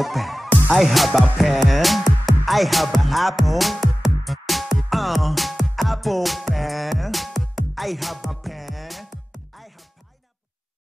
Pear. I have a pen. I have an apple. Uh, apple pen. I have a pen.